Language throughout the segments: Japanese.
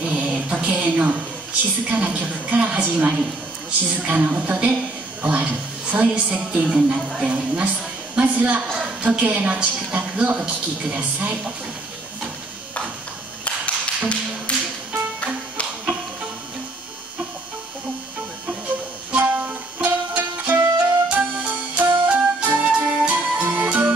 えー、時計の静かな曲から始まり静かな音で終わる。そういうセッティングになっております。まずは時計のチクタクをお聴きください。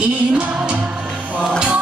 その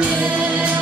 通り